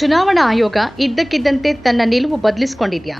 ಚುನಾವಣಾ ಆಯೋಗ ಇದ್ದಕ್ಕಿದ್ದಂತೆ ತನ್ನ ನಿಲುವು ಬದಲಿಸಿಕೊಂಡಿದ್ಯಾ?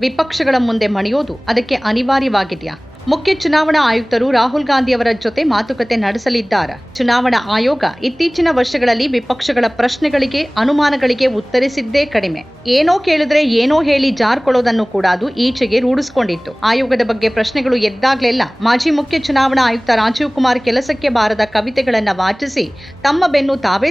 ವಿಪಕ್ಷಗಳ ಮುಂದೆ ಮಣಿಯೋದು ಅದಕ್ಕೆ ಅನಿವಾರ್ಯವಾಗಿದೆಯಾ? ಮುಖ್ಯ ಚುನಾವಣಾ ಆಯುಕ್ತರು ರಾಹುಲ್ ಗಾಂಧಿ ಅವರ ಜೊತೆ ಮಾತುಕತೆ ನಡೆಸಲಿದ್ದಾರೆ? ಚುನಾವಣಾ ಆಯೋಗ ಇತ್ತೀಚಿನ ವರ್ಷಗಳಲ್ಲಿ ವಿಪಕ್ಷಗಳ ಪ್ರಶ್ನೆಗಳಿಗೆ ಅನುಮಾನಗಳಿಗೆ ಉತ್ತರಿಸಿದ್ದೇ ಕಡಿಮೆ. ಏನೋ ಕೇಳಿದ್ರೆ ಏನೋ ಹೇಳಿ ಜಾರ್ಕೊಳ್ಳೋದನ್ನು ಕೂಡ ಅದು ಈಚೆಗೆ ರೂಢಿಸಿಕೊಂಡಿತ್ತು. ಆಯೋಗದ ಬಗ್ಗೆ ಪ್ರಶ್ನೆಗಳು ಎದ್ದಾಗ್ಲೆಲ್ಲ ಮಾಜಿ ಮುಖ್ಯ ಚುನಾವಣಾ ಆಯುಕ್ತ ರಾಜೀವ್ ಕುಮಾರ್ ಕೆಲಸಕ್ಕೆ ಬಾರದ ಕವಿತೆಗಳನ್ನ ವಾಚಿಸಿ ತಮ್ಮ ಬೆನ್ನು ತಾವೇ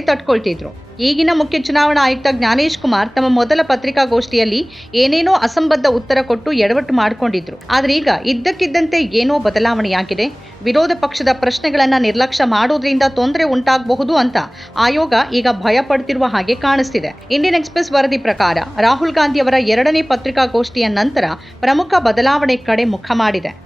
ತಟ್ಕೊಳ್ತಿದ್ರು. ಈಗಿನ ಮುಖ್ಯ ಚುನಾವಣಾ ಆಯುಕ್ತ ಜ್ಞಾನೇಶ್ ಕುಮಾರ್ ತಮ್ಮ ಮೊದಲ ಪತ್ರಿಕಾಗೋಷ್ಠಿಯಲ್ಲಿ ಏನೇನೋ ಅಸಂಬದ್ಧ ಉತ್ತರ ಕೊಟ್ಟು ಎಡವಟ್ಟು ಮಾಡಿಕೊಂಡಿದ್ರು. ಆದರೆ ಈಗ ಇದ್ದಕ್ಕಿದ್ದಂತೆ ಏನೋ ಬದಲಾವಣೆಯಾಗಿದೆ. ವಿರೋಧ ಪಕ್ಷದ ಪ್ರಶ್ನೆಗಳನ್ನ ನಿರ್ಲಕ್ಷ್ಯ ಮಾಡೋದ್ರಿಂದ ತೊಂದರೆ ಉಂಟಾಗಬಹುದು ಅಂತ ಆಯೋಗ ಈಗ ಭಯ ಪಡ್ತಿರುವ ಹಾಗೆ ಕಾಣಿಸ್ತಿದೆ. ಇಂಡಿಯನ್ ಎಕ್ಸ್ಪ್ರೆಸ್ ವರದಿ ಪ್ರಕಾರ ರಾಹುಲ್ ಗಾಂಧಿ ಅವರ ಎರಡನೇ ಪತ್ರಿಕಾಗೋಷ್ಠಿಯ ನಂತರ ಪ್ರಮುಖ ಬದಲಾವಣೆ ಕಡೆ ಮುಖ ಮಾಡಿದೆ.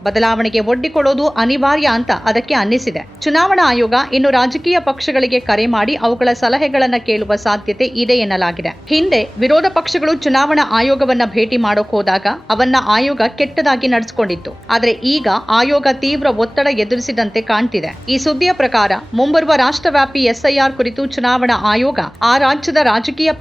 ಬದಲಾವಣೆಗೆ ಒಡ್ಡಿಕೊಳ್ಳೋದು ಅನಿವಾರ್ಯ ಅಂತ ಅದಕ್ಕೆ ಅನ್ನಿಸಿದೆ. ಚುನಾವಣಾ ಆಯೋಗ ಇನ್ನು ರಾಜಕೀಯ ಪಕ್ಷಗಳಿಗೆ ಕರೆ ಮಾಡಿ ಅವುಗಳ ಸಲಹೆಗಳನ್ನ ಕೇಳುವ ಸಾಧ್ಯತೆ ಇದೆ ಎನ್ನಲಾಗಿದೆ. ಹಿಂದೆ ವಿರೋಧ ಪಕ್ಷಗಳು ಚುನಾವಣಾ ಆಯೋಗವನ್ನ ಭೇಟಿ ಮಾಡೋಕ್ ಹೋದಾಗ ಅವನ್ನ ಆಯೋಗ ಕೆಟ್ಟದಾಗಿ ನಡೆಸಿಕೊಂಡಿತ್ತು. ಆದ್ರೆ ಈಗ ಆಯೋಗ ತೀವ್ರ ಒತ್ತಡ ಎದುರಿಸಿದಂತೆ ಕಾಣ್ತಿದೆ. ಈ ಸುದ್ದಿಯ ಪ್ರಕಾರ ಮುಂಬರುವ ರಾಷ್ಟ್ರವ್ಯಾಪಿ ಎಸ್ಐಆರ್ ಕುರಿತು ಚುನಾವಣಾ ಆಯೋಗ ಆ ರಾಜ್ಯದ ರಾಜಕೀಯ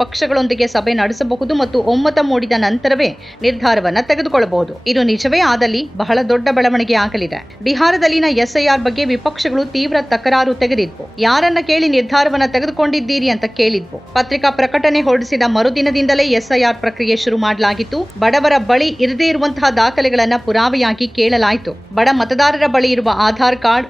ಪಕ್ಷಗಳೊಂದಿಗೆ ಸಭೆ ನಡೆಸಬಹುದು ಮತ್ತು ಒಮ್ಮತ ಮೂಡಿದ ನಂತರವೇ ನಿರ್ಧಾರವನ್ನ ತೆಗೆದುಕೊಳ್ಳಬಹುದು. ಇದು ನಿಜವೇ ಆದಲ್ಲಿ ಬಹಳ ದೊಡ್ಡ ಬೆಳವಣಿಗೆ ಆಗಲಿದೆ. ಬಿಹಾರದಲ್ಲಿನ ಎಸ್ಐಆರ್ ಬಗ್ಗೆ ವಿಪಕ್ಷಗಳು ತೀವ್ರ ತಕರಾರು ತೆಗೆದಿದ್ವು ಯಾರನ್ನ ಕೇಳಿ ನಿರ್ಧಾರವನ್ನ ತೆಗೆದುಕೊಂಡಿದ್ದೀರಿ ಅಂತ ಕೇಳಿದ್ವು ಪತ್ರಿಕಾ ಪ್ರಕಟಣೆ ಹೊರಡಿಸಿದ ಮರುದಿನದಿಂದಲೇ ಎಸ್ಐಆರ್ ಪ್ರಕ್ರಿಯೆ ಶುರು ಮಾಡಲಾಗಿತ್ತು. ಬಡವರ ಬಳಿ ಇರದೇ ಇರುವಂತಹ ದಾಖಲೆಗಳನ್ನ ಪುರಾವೆಯಾಗಿ ಕೇಳಲಾಯಿತು. ಬಡ ಮತದಾರರ ಬಳಿ ಇರುವ ಆಧಾರ್ ಕಾರ್ಡ್,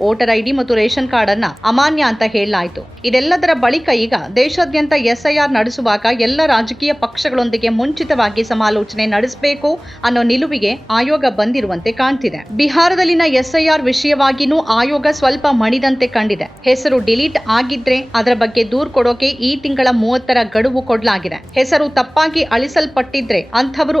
ವೋಟರ್ ಐಡಿ ಮತ್ತು ರೇಷನ್ ಕಾರ್ಡ್ ಅನ್ನ ಅಮಾನ್ಯ ಅಂತ ಹೇಳಲಾಯಿತು. ಇದೆಲ್ಲದರ ಬಳಿಕ ಈಗ ದೇಶಾದ್ಯಂತ ಎಸ್ಐಆರ್ ನಡೆಸುವಾಗ ಎಲ್ಲ ರಾಜಕೀಯ ಪಕ್ಷಗಳೊಂದಿಗೆ ಮುಂಚಿತವಾಗಿ ಸಮಾಲೋಚನೆ ನಡೆಸಬೇಕು ಅನ್ನೋ ನಿಲುವಿಗೆ ಆಯೋಗ ಬಂದಿರುವಂತೆ ಕಾಣ್ತಿದೆ. ಬಿಹಾರದಲ್ಲಿನ ಎಸ್ಐಆರ್ ವಿಷಯವಾಗಿನೂ ಆಯೋಗ ಸ್ವಲ್ಪ ಮಣಿದಂತೆ ಕಂಡಿದೆ. ಹೆಸರು ಡಿಲೀಟ್ ಆಗಿದ್ರೆ ಅದರ ಬಗ್ಗೆ ದೂರ್ ಕೊಡೋಕೆ ಈ ತಿಂಗಳ ಮೂವತ್ತರ ಗಡುವು ಕೊಡಲಾಗಿದೆ. ಹೆಸರು ತಪ್ಪಾಗಿ ಅಳಿಸಲ್ಪಟ್ಟಿದ್ರೆ ಅಂಥವರು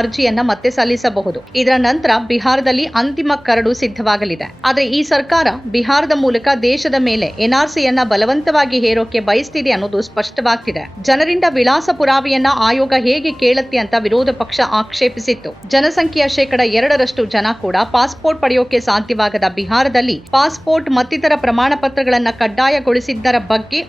ಅರ್ಜಿಯನ್ನ ಮತ್ತೆ ಸಲ್ಲಿಸಬಹುದು. ಇದರ ನಂತರ ಬಿಹಾರದಲ್ಲಿ ಅಂತಿಮ ಕರಡು ಸಿದ್ಧವಾಗಲಿದೆ. ಆದರೆ ಈ ಸರ್ಕಾರ ಬಿಹಾರದ ಮೂಲಕ ದೇಶದ ಮೇಲೆ ಎನ್ಆರ್ಸಿಯನ್ನ ಬಲವಂತವಾಗಿ ಹೇರೋಕೆ ಬಯಸ್ತಿದೆ ಅನ್ನೋದು ಸ್ಪಷ್ಟವಾಗ್ತಿದೆ. ಜನರಿಂದ ವಿಳಾಸ ಪುರಾವೆಯನ್ನ ಆಯೋಗ ಹೇಗೆ ಕೇಳುತ್ತೆ ಅಂತ ವಿರೋಧ ಪಕ್ಷ ಆಕ್ಷೇಪಿಸಿತ್ತು. ಜನಸಂಖ್ಯೆಯ ಶೇಕಡ ಎರಡರಷ್ಟು ಜನ ಕೂಡ ಪಾಸ್ಪೋರ್ಟ್ ಪಡೆಯೋಕೆ ಸಾಧ್ಯವಾಗದ ಬಿಹಾರದಲ್ಲಿ ಪಾಸ್ಪೋರ್ಟ್ ಮತ್ತಿತರ ಪ್ರಮಾಣ ಪತ್ರಗಳನ್ನ ಕಡ್ಡಾಯಗೊಳಿಸಿದ್ದರ ಬಗ್ಗೆ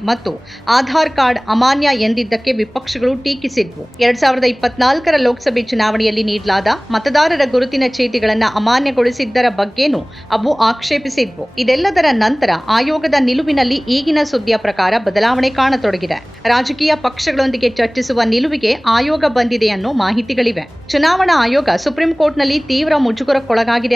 ಮತ್ತು ಆಧಾರ್ ಕಾರ್ಡ್ ಅಮಾನ್ಯ ಎಂದಿದ್ದಕ್ಕೆ ವಿಪಕ್ಷಗಳು ಟೀಕಿಸಿದ್ವು. ಎರಡ್ ಸಾವಿರದ ಇಪ್ಪತ್ನಾಲ್ಕರ ಲೋಕಸಭೆ ಚುನಾವಣೆಯಲ್ಲಿ ನೀಡಲಾದ ಮತದಾರರ ಗುರುತಿನ ಚೀಟಿಗಳನ್ನು ಅಮಾನ್ಯಗೊಳಿಸಿದ್ದರ ಬಗ್ಗೆನೂ ಅವು ಆಕ್ಷೇಪಿಸಿದ್ವು. ಇದೆಲ್ಲದರ ನಂತರ ಆಯೋಗದ ನಿಲುವಿನಲ್ಲಿ ಈಗಿನ ಸುದ್ದಿಯ ಪ್ರಕಾರ ಬದಲಾವಣೆ ಕಾಣತೊಡಗಿದೆ. ರಾಜಕೀಯ ಪಕ್ಷಗಳೊಂದಿಗೆ ಚರ್ಚಿಸುವ ನಿಲುವಿಗೆ ಆಯೋಗ ಬಂದಿದೆ ಅನ್ನೋ ಮಾಹಿತಿಗಳಿವೆ. ಚುನಾವಣಾ ಆಯೋಗ ಸುಪ್ರೀಂ ಕೋರ್ಟ್ನಲ್ಲಿ ತೀವ್ರ ಮುಜುಗರಕ್ಕೊಳಗಾಗಿದೆ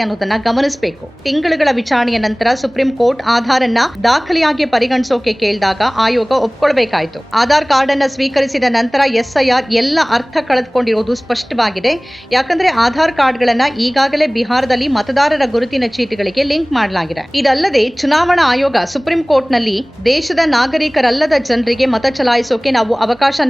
ಅನ್ನೋದನ್ನ ಗಮನಿಸಬೇಕು. ತಿಂಗಳುಗಳ ವಿಚಾರಣೆಯ ನಂತರ ಸುಪ್ರೀಂ ಕೋರ್ಟ್ ಆಧಾರನ್ನ ದಾಖಲೆಯಾಗಿ ಪರಿಗಣಿಸೋಕೆ ಕೇಳಿದಾಗ ಆಯೋಗ ಒಪ್ಕೊಳ್ಬೇಕಾಯ್ತು. ಆಧಾರ್ ಕಾರ್ಡ್ ಅನ್ನ ಸ್ವೀಕರಿಸಿದ ನಂತರ ಎಸ್ಐಆರ್ ಎಲ್ಲ ಅರ್ಥ ಕಳೆದುಕೊಂಡಿರುವುದು ಸ್ಪಷ್ಟವಾಗಿದೆ. ಯಾಕಂದ್ರೆ ಆಧಾರ್ ಕಾರ್ಡ್ಗಳನ್ನು ಈಗಾಗಲೇ ಬಿಹಾರದಲ್ಲಿ ಮತದಾರರ ಗುರುತಿನ ಚೀಟಿಗಳಿಗೆ ಲಿಂಕ್ ಮಾಡಲಾಗಿದೆ. ಇದಲ್ಲದೆ ಚುನಾವಣಾ ಆಯೋಗ ಸುಪ್ರೀಂ ಕೋರ್ಟ್ನಲ್ಲಿ ದೇಶದ ನಾಗರಿಕರಲ್ಲದ ಜನರಿಗೆ ಮತ ಚಲಾಯಿಸೋಕೆ ನಾವು ಅವಕಾಶ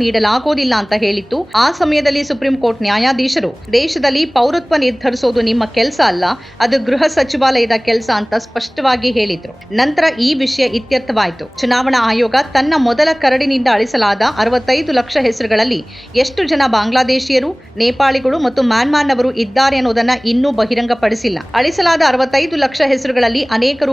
ನೀಡಲಾಗೋದಿಲ್ಲ ಅಂತ ಹೇಳಿತ್ತು. ಆ ಸಮಯದಲ್ಲಿ ಸುಪ್ರೀಂ ಕೋರ್ಟ್ ನ್ಯಾಯಾಧೀಶರು, ದೇಶದಲ್ಲಿ ಪೌರತ್ವ ನಿರ್ಧರಿಸೋದು ನಿಮ್ಮ ಕೆಲಸ ಅಲ್ಲ, ಅದು ಗೃಹ ಸಚಿವಾಲಯದ ಕೆಲಸ ಅಂತ ಸ್ಪಷ್ಟವಾಗಿ ಹೇಳಿದ್ರು. ನಂತರ ಈ ವಿಷಯ ಇತ್ಯರ್ಥವಾಯಿತು. ಚುನಾವಣಾ ಆಯೋಗ ತನ್ನ ಮೊದಲ ಕರಡಿನಿಂದ ಅಳಿಸಲಾದ ಅರವತ್ತೈದು ಲಕ್ಷ ಹೆಸರುಗಳಲ್ಲಿ ಎಷ್ಟು ಜನ ಬಾಂಗ್ಲಾದೇಶಿಯರು, ನೇಪಾಳಿಗಳು ಮತ್ತು ಮ್ಯಾನ್ಮಾರ್ನವರು ಇದ್ದಾರೆ ಅನ್ನೋದನ್ನ ಇನ್ನೂ ಬಹಿರಂಗಪಡಿಸಿಲ್ಲ. ಅಳಿಸಲಾದ ಅರವತ್ತೈದು ಲಕ್ಷ ಹೆಸರುಗಳಲ್ಲಿ ಅನೇಕರು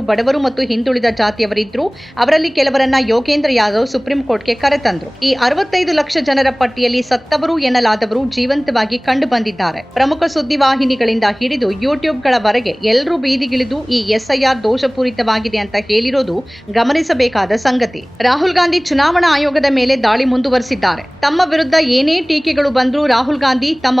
ಬಡವರು ಮತ್ತು ಹಿಂದುಳಿದ ಜಾತಿಯವರಿದ್ರು. ಅವರಲ್ಲಿ ಕೆಲವರನ್ನ ಯೋಗೇಂದ್ರ ಯಾದವ್ ಸುಪ್ರೀಂ ಕೋರ್ಟ್ಗೆ ಕರೆತಂದ್ರು. ಈ ಅರವತ್ತೈದು ಲಕ್ಷ ಜನರ ಪಟ್ಟಿಯಲ್ಲಿ ಸತ್ತವರು ಎನ್ನಲಾದವರು ಜೀವಂತವಾಗಿ ಕಂಡು ಬಂದಿದ್ದಾರೆ. ಪ್ರಮುಖ ಸುದ್ದಿವಾಹಿನಿಗಳಿಂದ ಹಿಡಿದು ಯೂಟ್ಯೂಬ್ಗಳವರೆಗೆ ಎಲ್ಲರೂ ಬೀದಿಗಿಳಿದು ಈ ಎಸ್ಐಆರ್ ದೋಷಪೂರಿತವಾಗಿದೆ ಅಂತ ಹೇಳಿರೋದು ಗಮನಿಸಬೇಕಾದ ಸಂಗತಿ. ರಾಹುಲ್ ಗಾಂಧಿ ಚುನಾವಣಾ ಆಯೋಗದ ಮೇಲೆ ದಾಳಿ ಮುಂದುವರೆಸಿದ್ದಾರೆ. ತಮ್ಮ ವಿರುದ್ಧ ಏನೇ ಟೀಕೆಗಳು ಬಂದರೂ ರಾಹುಲ್ ಗಾಂಧಿ ತಮ್ಮ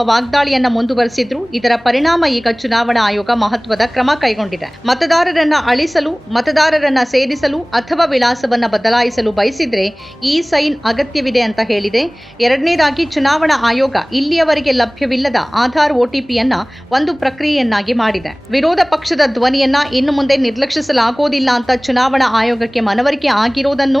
ವಾಗ್ದಾಳಿಯನ್ನ ಮುಂದುವರೆಸಿದ್ರು. ಇದರ ಪರಿಣಾಮ ಈಗ ಚುನಾವಣಾ ಆಯೋಗ ಮಹತ್ವದ ಕ್ರಮ ಕೈಗೊಂಡಿದೆ. ಮತದಾರರನ್ನ ಅಳಿಸಲು, ಮತದಾರರನ್ನ ಸೇರಿಸಲು ಅಥವಾ ವಿಳಾಸವನ್ನ ಬದಲಾಯಿಸಲು ಬಯಸಿದ್ರೆ ಈ ಸೈನ್ ಅಗತ್ಯವಿದೆ ಅಂತ ಹೇಳಿದೆ. ಎರಡನೇದಾಗಿ, ಚುನಾವಣಾ ಆಯೋಗ ಇಲ್ಲಿಯವರೆಗೆ ಲಭ್ಯವಿಲ್ಲದ ಆಧಾರ್ ಒಟಿಪಿಯನ್ನ ಒಂದು ಪ್ರಕ್ರಿಯೆಯನ್ನಾಗಿ ಮಾಡಿದೆ. ವಿರೋಧ ಪಕ್ಷದ ಧ್ವನಿಯನ್ನ ಇನ್ನು ಮುಂದೆ ನಿರ್ಲಕ್ಷಿಸಲಾಗುವುದಿಲ್ಲ ಅಂತ ಚುನಾವಣಾ ಆಯೋಗಕ್ಕೆ ಮನವರಿಕೆ ಆಗಿರೋದನ್ನು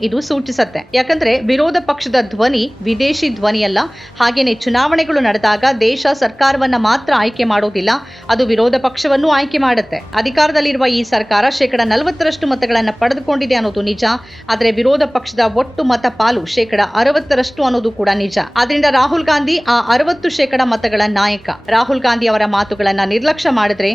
ಇದು ಸೂಚಿಸುತ್ತೆ. ಯಾಕಂದ್ರೆ ವಿರೋಧ ಪಕ್ಷದ ಧ್ವನಿ, ವಿದೇಶಿ ಧ್ವನಿಯಲ್ಲ. ಹಾಗೆಯೇ ಚುನಾವಣೆಗಳು ನಡೆದಾಗ ದೇಶ ಸರ್ಕಾರವನ್ನ ಮಾತ್ರ ಆಯ್ಕೆ ಮಾಡೋದಿಲ್ಲ. ಅದು ವಿರೋಧ ಪಕ್ಷವನ್ನು ಆಯ್ಕೆ ಮಾಡುತ್ತೆ. ಅಧಿಕಾರದಲ್ಲಿರುವ ಈ ಸರ್ಕಾರ ಶೇಕಡ ನಲವತ್ತರಷ್ಟು ಮತಗಳನ್ನು ಪಡೆದುಕೊಂಡಿದೆ ಅನ್ನೋದು ನಿಜ. ಆದರೆ ವಿರೋಧ ಪಕ್ಷದ ಒಟ್ಟು ಮತ ಪಾಲು ಶೇಕಡ ಅರವತ್ತರಷ್ಟು ಅನ್ನೋದು ಕೂಡ ನಿಜ. ಆದ್ರಿಂದ ರಾಹುಲ್ ಗಾಂಧಿ ಆ ಅರವತ್ತು ಶೇಕಡ ಮತಗಳ ನಾಯಕ. ರಾಹುಲ್ ಗಾಂಧಿ ಅವರ ಮಾತುಗಳನ್ನ ನಿರ್ಲಕ್ಷ್ಯ ಮಾಡಿದ್ರೆ,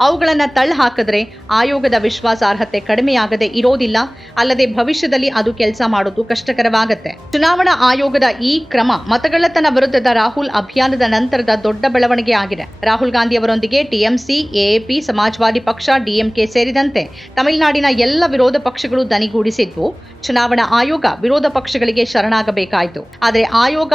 ಅವುಗಳನ್ನ ತಳ್ಳ ಹಾಕಿದ್ರೆ ಆಯೋಗದ ವಿಶ್ವಾಸಾರ್ಹತೆ ಕಡಿಮೆಯಾಗದೆ ಇರೋದಿಲ್ಲ. ಅಲ್ಲದೆ ಭವಿಷ್ಯದಲ್ಲಿ ಅದು ಕೆಲಸ ಮಾಡೋದು ಕಷ್ಟಕರವಾಗತ್ತೆ. ಚುನಾವಣಾ ಆಯೋಗದ ಈ ಕ್ರಮ ಮತಗಳ್ಳತನ ವಿರುದ್ಧದ ರಾಹುಲ್ ಅಭಿಯಾನದ ನಂತರದ ದೊಡ್ಡ ಬೆಳವಣಿಗೆ ಆಗಿದೆ. ರಾಹುಲ್ ಗಾಂಧಿ ಅವರೊಂದಿಗೆ ಟಿಎಂಸಿ, ಎಎಪಿ, ಸಮಾಜವಾದಿ ಪಕ್ಷ, ಡಿಎಂಕೆ ಸೇರಿದಂತೆ ತಮಿಳುನಾಡಿನ ಎಲ್ಲ ವಿರೋಧ ಪಕ್ಷಗಳು ದನಿಗೂಡಿಸಿದ್ವು ಚುನಾವಣಾ ಆಯೋಗ ವಿರೋಧ ಪಕ್ಷಗಳಿಗೆ ಶರಣಾಗಬೇಕಾಯಿತು. ಆದರೆ ಆಯೋಗ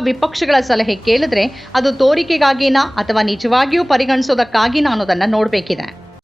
ವಿಪಕ್ಷಗಳ ಸಲಹೆ ಕೇಳಿದ್ರೆ ಅದು ತೋರಿಕೆಗಾಗಿನಾ ಅಥವಾ ನಿಜವಾಗಿಯೂ ಪರಿಗಣಿಸೋದಕ್ಕಾಗಿನಾ ಅನ್ನೋದನ್ನ ನೋಡಬೇಕಿದೆ.